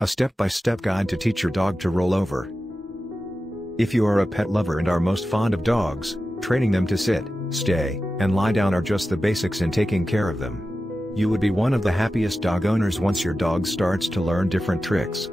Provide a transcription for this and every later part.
A step-by-step guide to teach your dog to roll over. If you are a pet lover and are most fond of dogs, training them to sit, stay, and lie down are just the basics in taking care of them. You would be one of the happiest dog owners once your dog starts to learn different tricks.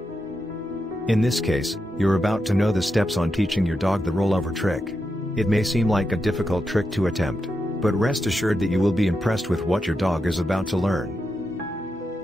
In this case, you're about to know the steps on teaching your dog the rollover trick. It may seem like a difficult trick to attempt, but rest assured that you will be impressed with what your dog is about to learn.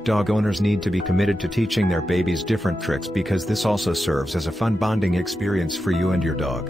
Dog owners need to be committed to teaching their babies different tricks because this also serves as a fun bonding experience for you and your dog.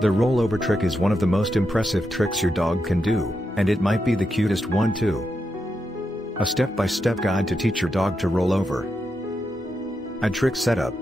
The rollover trick is one of the most impressive tricks your dog can do, and it might be the cutest one too. A step-by-step -step guide to teach your dog to roll over. A trick setup.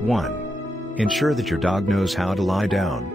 1. Ensure that your dog knows how to lie down.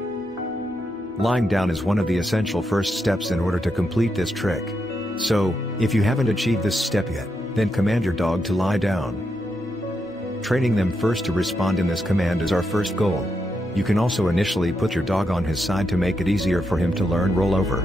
Lying down is one of the essential first steps in order to complete this trick. So, if you haven't achieved this step yet, then command your dog to lie down. Training them first to respond in this command is our first goal. You can also initially put your dog on his side to make it easier for him to learn roll over.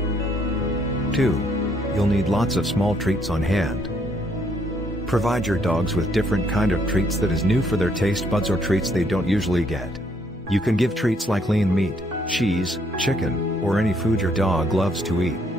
2. You'll need lots of small treats on hand. Provide your dogs with different kind of treats that is new for their taste buds or treats they don't usually get. You can give treats like lean meat, cheese, chicken, or any food your dog loves to eat.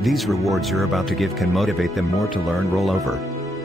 These rewards you're about to give can motivate them more to learn rollover.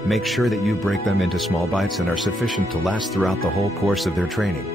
Make sure that you break them into small bites and are sufficient to last throughout the whole course of their training.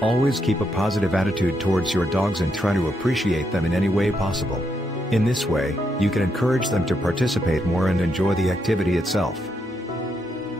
Always keep a positive attitude towards your dogs and try to appreciate them in any way possible. In this way, you can encourage them to participate more and enjoy the activity itself.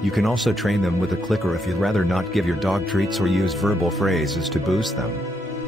You can also train them with a clicker if you'd rather not give your dog treats or use verbal phrases to boost them.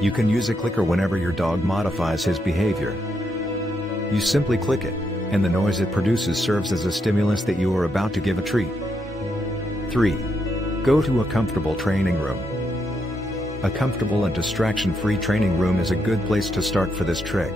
You can use a clicker whenever your dog modifies his behavior. You simply click it, and the noise it produces serves as a stimulus that you are about to give a treat. 3. Go to a comfortable training room. A comfortable and distraction-free training room is a good place to start for this trick.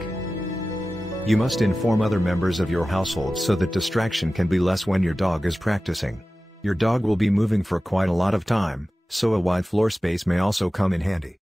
You must inform other members of your household so that distraction can be less when your dog is practicing. Your dog will be moving for quite a lot of time, so a wide floor space may also come in handy.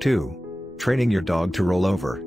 2. Training your dog to roll over.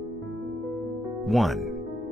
1.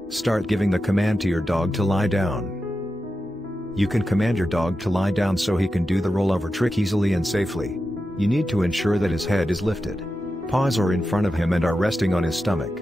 Start giving the command to your dog to lie down. You can command your dog to lie down so he can do the rollover trick easily and safely. You need to ensure that his head is lifted. Paws are in front of him and are resting on his stomach.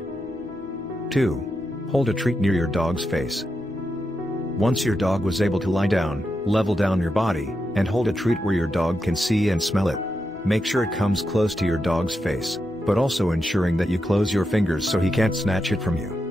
2. Hold a treat near your dog's face. Once your dog was able to lie down, level down your body, and hold a treat where your dog can see and smell it. Make sure it comes close to your dog's face but also ensuring that you close your fingers so he can't snatch it from you.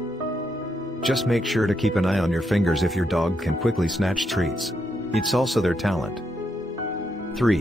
Just make sure to keep an eye on your fingers if your dog can quickly snatch treats. It's also their talent. 3.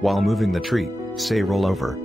While moving the treat, say roll over.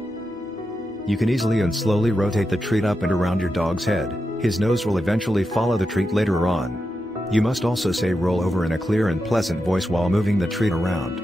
You can easily and slowly rotate the treat up and around your dog's head, his nose will eventually follow the treat later on. You must also say roll over in a clear and pleasant voice while moving the treat around.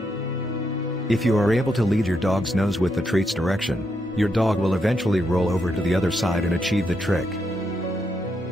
If you are able to lead your dog's nose with the treat's direction, your dog will eventually roll over to the other side and achieve the trick.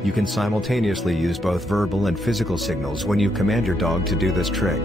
You can simultaneously use both verbal and physical signals when you command your dog to do this trick.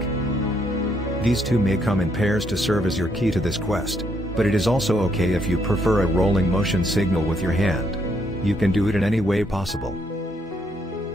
These two may come in pairs to serve as your key to this quest, but it is also okay if you prefer a rolling motion signal with your hand. You can do it in any way possible.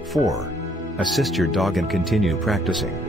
4. Assist your dog and continue practicing.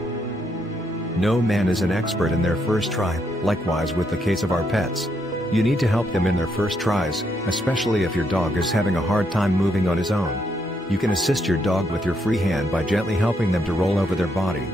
No man is an expert in their first try, likewise with the case of our pets. You need to help them in their first tries, especially if your dog is having a hard time moving on his own. You can assist your dog with your free hand by gently helping them to roll over their body.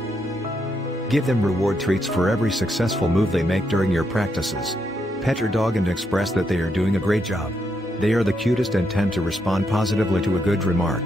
Give them reward treats for every successful move they make during your practices. Pet your dog and express that they are doing a great job. They are the cutest and tend to respond positively to a good remark.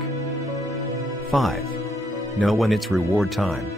5. Know when it's reward time.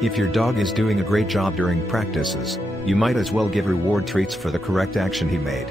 If your dog is doing a great job during practices, you might as well give reward treats for the correct action he made.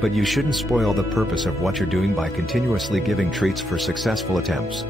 But you shouldn't spoil the purpose of what you're doing by continuously giving treats for successful attempts.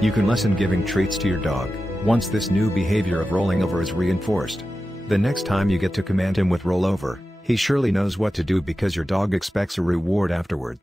You can lessen giving treats to your dog, once this new behavior of rolling over is reinforced. The next time you get to command him with roll over, he surely knows what to do because your dog expects a reward afterward.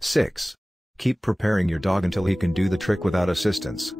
6. Keep preparing your dog until he can do the trick without assistance.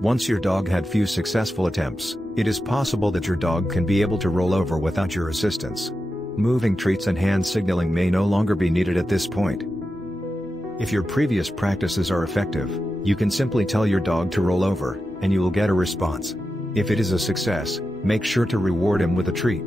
Once your dog had few successful attempts, it is possible that your dog can be able to roll over without your assistance. Moving treats and hand signaling may no longer be needed at this point. If your previous practices are effective, you can simply tell your dog to roll over, and you will get a response. If it is a success, make sure to reward him with a treat.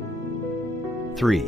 3.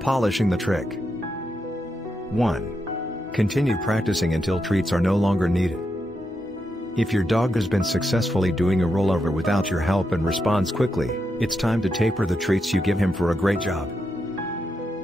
Polishing the trick. 1. Continue practicing until treats are no longer needed. If your dog has been successfully doing a rollover without your help and responds quickly, it's time to taper the treats you give him for a great job.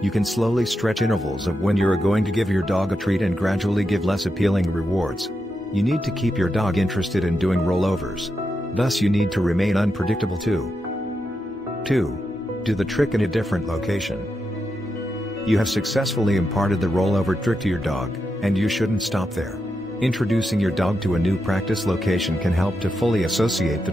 You can slowly stretch intervals of when you're going to give your dog a treat and gradually give less appealing rewards. You need to keep your dog interested in doing rollovers. Thus you need to remain unpredictable too. 2. Do the trick in a different location. You have successfully imparted the rollover trick to your dog, and you shouldn't stop there. Introducing your dog to a new practice location can help to fully associate the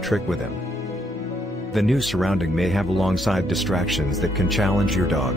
trick with him. The new surrounding may have alongside distractions that can challenge your dog.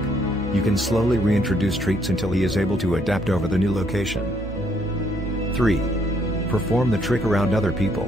You can slowly reintroduce treats until he is able to adapt over the new location. 3. Perform the trick around other people.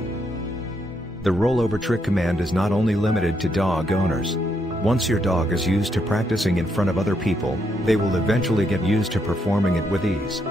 The rollover trick command is not only limited to dog owners. Once your dog is used to practicing in front of other people, they will eventually get used to performing it with ease.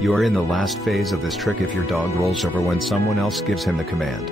You are in the last phase of this trick if your dog rolls over when someone else gives him the command.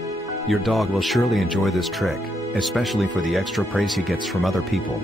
Your dog will surely enjoy this trick, especially for the extra praise he gets from other people.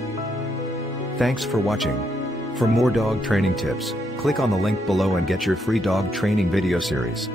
Thanks for watching. For more dog training tips, click on the link below and get your free dog training video series.